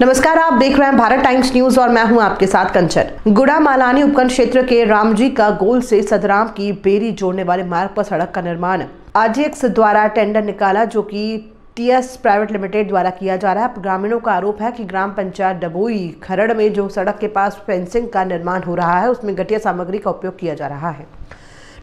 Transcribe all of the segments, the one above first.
नमस्कार, आप देख रहे हैं भारत टाइम्स न्यूज़ और मैं हूँ आपके साथ कंचन। गुड़ा मालानी उपखंड क्षेत्र के रामजी का गोल से सदराम की बेरी जोड़ने वाले मार्ग पर सड़क का निर्माण। आरजीएक्स द्वारा टेंडर निकाला जो कि टीएस प्राइवेट लिमिटेड द्वारा किया जा रहा है। ग्रामीणों का आरोप है कि ग्राम पंचायत डबोई खरड़ में जो सड़क के पास फेंसिंग का निर्माण हो रहा है, उसमें घटिया सामग्री का उपयोग किया जा रहा है।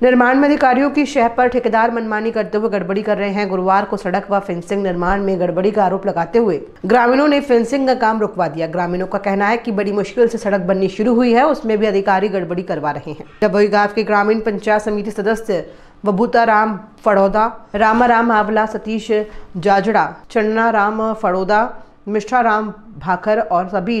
निर्माण में अधिकारियों की शह पर ठेकेदार मनमानी करते हुए गड़बड़ी कर रहे हैं। गुरुवार को सड़क व फेंसिंग निर्माण में गड़बड़ी का आरोप लगाते हुए ग्रामीणों ने फेंसिंग का काम रुकवा दिया। ग्रामीणों का कहना है कि बड़ी मुश्किल से सड़क बननी शुरू हुई है, उसमें भी अधिकारी गड़बड़ी करवा रहे हैं। डबोई गाँव के ग्रामीण पंचायत समिति सदस्य बबूता राम फड़ौदा, रामाराम आंवला, सतीश जाजड़ा चन्ना राम फड़ौदा मिश्रा राम भाकर और सभी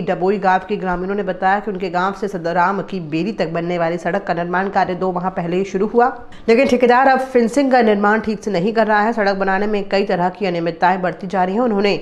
डबोई गाँव के ग्रामीणों ने बताया कि उनके गाँव से सदराम की बेरी तक बनने वाली सड़क का निर्माण कार्य दो माह पहले ही शुरू हुआ। लेकिन ठेकेदार अब फेंसिंग का निर्माण ठीक से नहीं कर रहा है। सड़क बनाने में कई तरह की अनियमितताएँ बढ़ती जा रही हैं। उन्होंने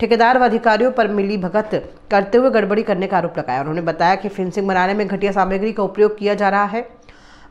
ठेकेदार व अधिकारियों पर मिली भगत करते हुए गड़बड़ी करने का आरोप लगाया। उन्होंने बताया कि फेंसिंग बनाने में घटिया सामग्री का उपयोग किया जा रहा है।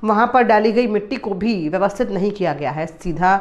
वहाँ पर डाली गई मिट्टी को भी व्यवस्थित नहीं किया गया है। सीधा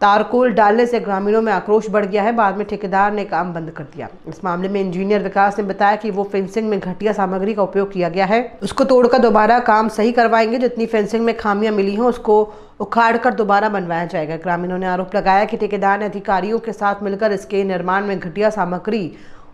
तारकोल डालने से ग्रामीणों में आक्रोश बढ़ गया है। बाद में ठेकेदार ने काम बंद कर दिया। इस मामले में इंजीनियर विकास ने बताया कि वो फेंसिंग में घटिया सामग्री का उपयोग किया गया है। उसको तोड़कर दोबारा काम सही करवाएँगे। जितनी फेंसिंग में खामियाँ मिली हैं, उसको उखाड़ कर दोबारा बनवाया जाएगा। ग्रामीणों ने आरोप लगाया कि ठेकेदार ने अधिकारियों के साथ मिलकर इसके निर्माण में घटिया सामग्री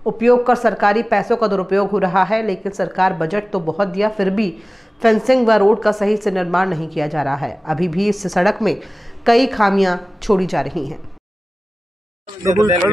उपयोग कर सरकारी पैसों का दुरुपयोग हो रहा है, लेकिन सरकार बजट तो बहुत दिया, फिर भी फेंसिंग व रोड का सही से निर्माण नहीं किया जा रहा है। अभी भी इस सड़क में कई खामियाँ छोड़ी जा रही हैं।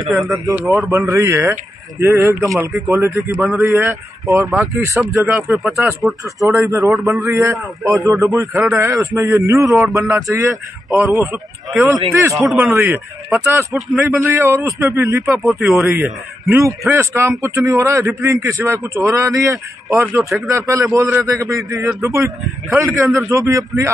के अंदर जो रोड बन रही है ये एकदम हल्की क्वालिटी की बन रही है और बाकी सब जगह पे 50 फुट चौड़ाई में रोड बन रही है और जो डबुई खरड़ है उसमें ये न्यू रोड बनना चाहिए और वो केवल 30 फुट बन रही है। 50 फुट नहीं बन रही है और उसमें भी लिपा पोती हो रही है। न्यू फ्रेश काम कुछ नहीं हो रहा है रिपेयरिंग के सिवाय कुछ हो रहा नहीं है और जो ठेकेदार पहले बोल रहे थे कि भाई ये डबुई खरड़ के अंदर जो भी अपनी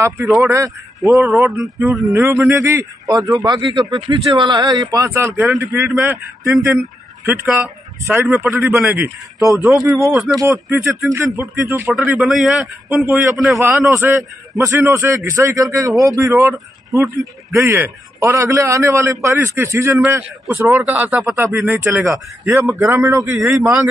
आपकी रोड है वो रोड न्यू न्यू बनेगी और जो बाकी का पीछे वाला है ये पाँच साल गारंटी पीरियड में तीन तीन फिट का साइड में पटरी बनेगी। तो जो भी वो उसने वो पीछे तीन तीन फुट की जो पटरी बनाई है, उनको ही अपने वाहनों से, मशीनों से घिसाई करके वो भी रोड टूट गई है। और अगले आने वाले बारिश के सीज़न में उस रोड का आता पता भी नहीं चलेगा। ये ग्रामीणों की यही मांग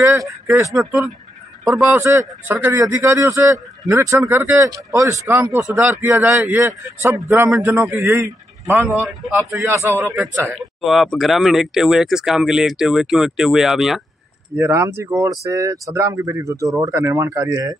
है कि इसमें तुरंत प्रभाव से, सरकारी अधिकारियों से निरीक्षण करके और इस काम को सुधार किया जाए। ये सब ग्रामीण जनों की यही मांग और आपसे ये आशा और अपेक्षा है। तो आप ग्रामीण एकटे हुए किस काम के लिए एकटे हुए क्यों एकटे हुए आप यहाँ? ये राम जी गोड़ से सदराम की बेरी जो रोड का निर्माण कार्य है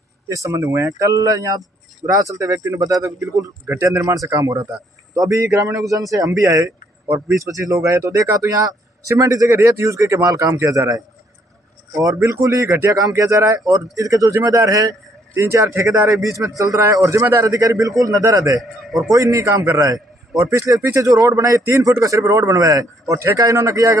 इस संबंध हुए हैं। कल यहाँ राह चलते व्यक्ति ने बताया था बिल्कुल घटिया निर्माण से काम हो रहा था। तो अभी ग्रामीणों के जन से हम भी आए और बीस पच्चीस लोग आए तो देखा तो यहाँ सीमेंट की जगह रेत यूज़ करके माल काम किया जा रहा है। और बिल्कुल ही घटिया काम किया जा रहा है और इसके जो जिम्मेदार है तीन चार ठेकेदार है बीच में चल रहा है और जिम्मेदार अधिकारी बिल्कुल नदरद है और कोई नहीं काम कर रहा है। और पिछले, पीछे जो रोड बनाई, तीन फुट का सिर्फ़ रोड बनवाया है। और ठेका इन्होंने किया कि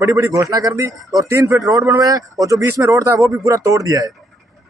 बड़ी बड़ी घोषणा कर दी और तीन फुट रोड बनवाया है और जो बीच में रोड था, वो भी पूरा तोड़ दिया है।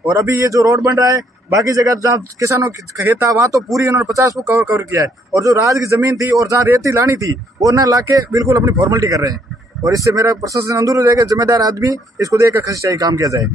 और अभी ये जो रोड बन रहा है, बाकी जगह जहाँ किसानों खेत था, वहाँ तो पूरी उन्होंने पचास फुट कवर कवर किया है। और जो राज की ज़मीन थी और जहाँ रेती लानी थी, वो न ला के बिल्कुल अपनी फॉर्मेलिटी कर रहे हैं। और इससे मेरा प्रशासन अनुरोध है कि जिम्मेदार आदमी इसको देकर खसी चाहिए काम किया जाए।